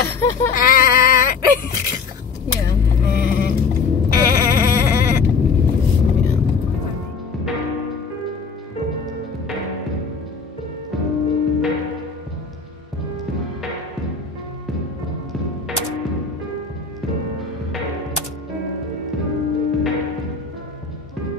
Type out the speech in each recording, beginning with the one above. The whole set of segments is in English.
yeah.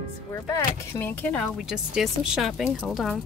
So we're back. Me and Kiddo, we just did some shopping. Hold on.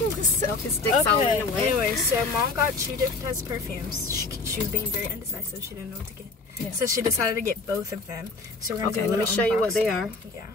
Selfie sticks all in the way. Anyway, so mom got two different types of perfumes. She, she was being very indecisive. She didn't know what to get. Yeah. So she decided to get both of them. So we're gonna do Okay, let me show you what they are Yeah.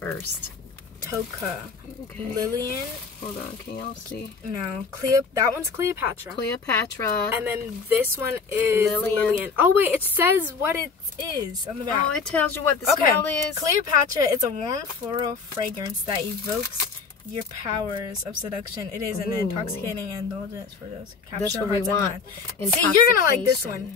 first. Toka, Okay. Lillian, Hold on, can y'all see? no, Cleo. That one's Cleopatra. Cleopatra. and then this one is Lillian. Lillian. Oh wait, it says what it is on the back. Oh, it tells you what the Okay. smell is. Cleopatra is a warm floral fragrance that evokes your powers of seduction. It is an Ooh. intoxicating indulgence for those That's what we hearts and want. minds. See, you're gonna like this one.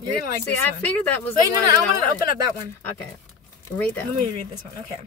You're gonna like See, this I one. figured that was Wait, the no, one no, I wanted to open up that one. Okay, read that. Let one. me read this one. Okay.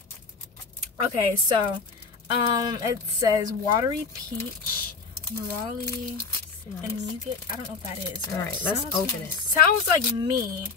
Okay, so um it says watery peach, morale, and you get I don't know what that is. All right, let's open nice. it. Sounds like me.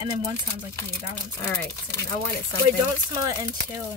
And then one sounds like you. That one's All right, I wanted something. Wait, don't smell it until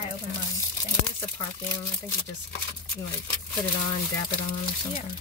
I open mine. I think It's a perfume. I think you just you like put it on, dab it on, or something.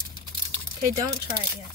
Okay, don't try it yet.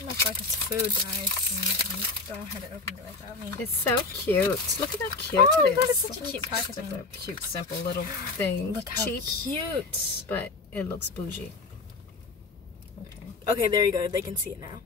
It looks like it's food, guys. Don't have it open it without me. It's so cute. Look at how cute Oh, it is. that is such a cute It's packaging. a cute, simple little thing. Look how cheap, cute. but it looks bougie. Okay. Okay, there you go. They can see it now.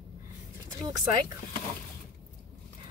That's what it looks like.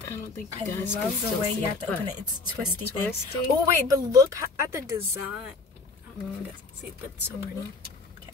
I don't think you guys can love the still way see you have to but- open it. It's a twisty thing. Twisty. Oh wait, but look at the design. I don't know if you guys can see it, but it's so pretty. Mm-hmm. Okay.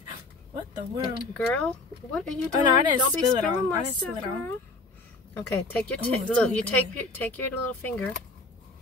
What the world? Girl, what are you Oh, doing? no, I didn't Don't be spill it spilling all. my I didn't stuff, spill it all. girl. Okay, take your Ooh, look. really You take your take your little finger.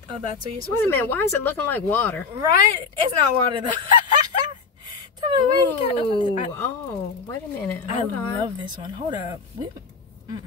Oh, that's what you're supposed Wait a to minute. Why is it looking like water? Right? It's not water though. Tell me where you got Ooh, I, oh, wait a minute. I on. love this one. Hold up. We, mm-mm.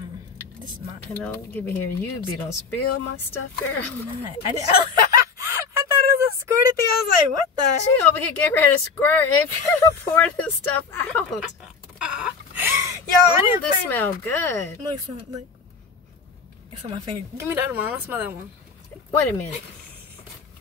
This is mine. Hello, give it here. You be don't spill my stuff, girl. Not. I, did, I thought it was a squirty thing. I was like, what the? She over here getting ready to squirt and pour this stuff out. Yo, I didn't this think- smell good. Look, smell, look. It's on my finger. Give me the other one. I want to smell that one. Wait a minute.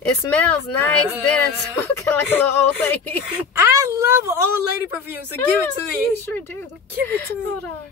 It smells nice. then it's uh. looking like a little old lady. I love old lady perfume, so give it to me. You sure do. Give it to me. Hold on.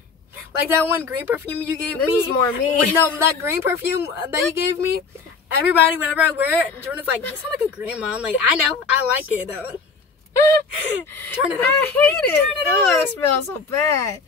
Like that one green perfume you gave This me. is more me. Wait, no, that green perfume that you gave me. Everybody, whenever I wear it, Jordan's like, "You sound like a grandma." I'm like, "I know, I like it though." Turn it on. I hate it. Turn it oh, it smells so bad.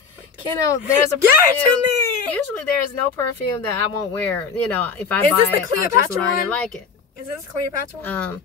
You know, there's a perfume. it to me. Usually, there's no perfume that I won't wear. You know, if I Is buy this the it, I just Cleopatra learn one? and like it. Is this Cleopatra? one? Um,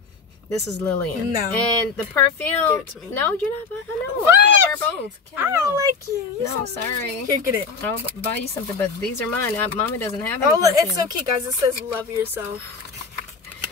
this is Lillian. No. And the perfume. Give it to me. No, you're not. I know. What? I'm gonna wear both. Kim, I no. don't like you. You're No, so sorry. Here, get it. I'll buy you something, but these are mine. I, Mama doesn't have any. Oh, look, it's so cute, guys. It says "Love yourself."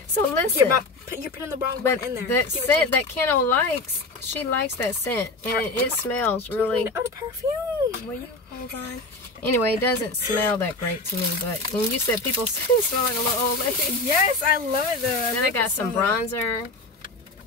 So You're, listen. about, you're putting the wrong one in there. that Give scent that Keno likes, she likes that scent, and it, it smells really. Oh, the perfume. Will you hold on? Anyway, it doesn't smell that great to me, but and you said people say it smell like a little old lady. Yes, I love it though. Then I got some bronzer.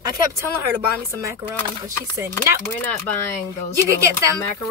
I kept telling her to buy me some macarons, but she said no. We're not buying those. You could get them from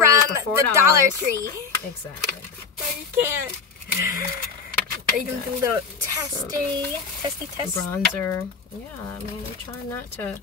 the Dollar Tree. Exactly. No, you can't. Are you gonna do a little testy, testy test? Bronzer. Yeah, I mean, I'm trying not to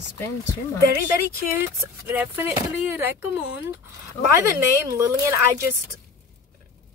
spend too much. Very, very cute. Definitely recommend. By the name Lillian, I just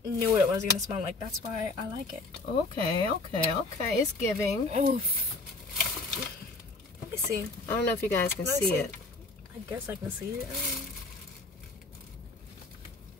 knew what it was gonna smell like. That's why I like it. Okay, okay, okay. It's giving. Oof. Let me see. I don't know if you guys can see see. it, I guess I can see it.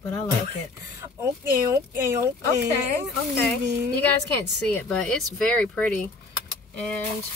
but I like it. Okay, okay, okay. Okay, okay. You guys can't see it, but it's very pretty, and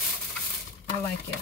I like it.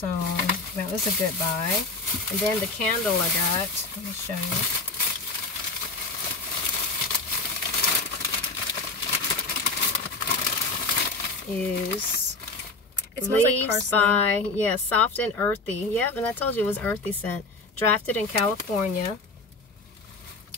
So that was a good buy. And then the candle I got. Let me show you. Is It smells like Leaves parsley. by yeah, soft and earthy. Yep, and I told you it was earthy scent. Drafted in California.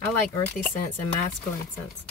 I like earthy scents and masculine scents.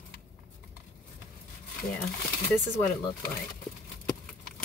Yeah, this is what it looked like.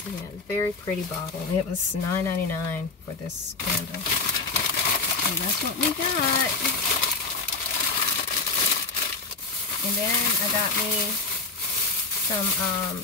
Yeah, very pretty bottle. It was $9.99 for this candle. So that's what we got. And then I got me some, um,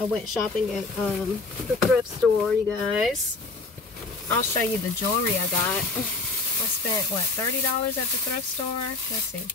I went shopping at um, the thrift store, you guys. I'll show you the jewelry I got. I spent, what, $30 at the thrift store? Let's see.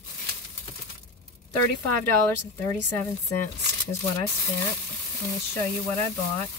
$35.37 is what I spent. Let me show you what I bought.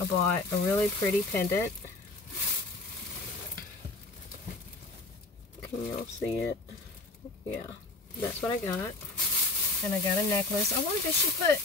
I bought a really pretty pendant. Can y'all see it? Yeah, that's what I got. And I got a necklace. I wonder did she put...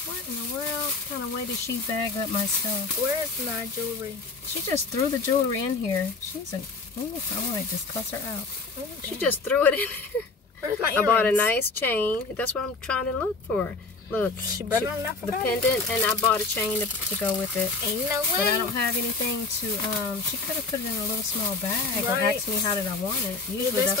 What in the world kind of way did she bag up my stuff? Where's my jewelry? She just threw the jewelry in here. She's a... Ooh, I want to just cuss her out. Oh, She just threw it in Where's my I bought a nice chain. That's what I'm trying to look for. Look, She not the pendant, and I bought a chain to, to go with it. Ain't no way. But I don't have anything to, um, she could have put it in a little small bag Right. and asked me how did I want it. Usually they're that's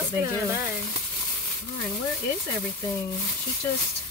what they to be in do. Alright, where is everything? She just,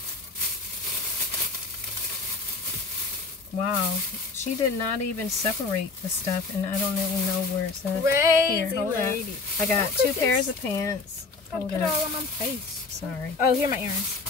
wow. She did not even separate the stuff and I don't even know where it's at. Crazy hold up. lady. I got two pairs of pants. Hold put it all on my face. Sorry. Oh, here are my earrings.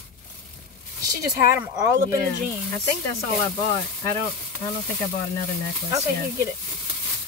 She just had them all up in the jeans. I think that's all I bought. I don't I don't think I bought another necklace. Okay, yet. here, get it.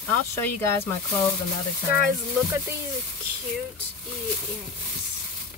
I'll show you guys my clothes another time. Guys, look at these cute earrings.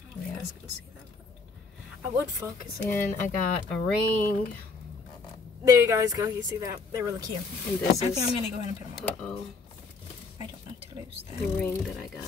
I don't know if you guys can see that, but I would focus. Then I got a ring. There you guys go. You see that? They're really cute. And this I is think I'm gonna go ahead and put them on. uh oh I don't want to lose the ring that I got.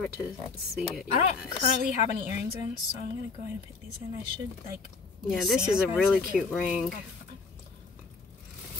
It's hard to see it. you I don't guys. currently have any earrings in, so I'm gonna go ahead and put these in. I should like. Yeah, this is a sanitize really it. cute ring.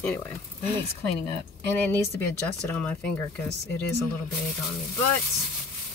Anyway, it needs cleaning up, and it needs to be adjusted on my finger because it is a little big on me. But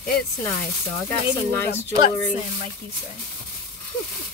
it's nice. So I got Lady some with a nice butt jewelry. sin, like you say.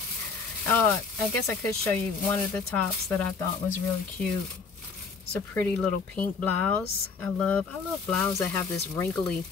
Oh, I guess I could show you one of the tops that I thought was really cute. It's a pretty little pink blouse. I love I love blouses that have this wrinkly.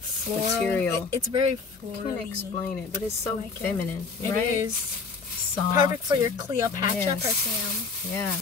Floral. Material. It- it's very floral. can't explain it, but it's so like feminine, It right? is Soft. perfect for your Cleopatra Yes. perfume. Yeah.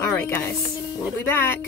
All right, guys. We'll be back.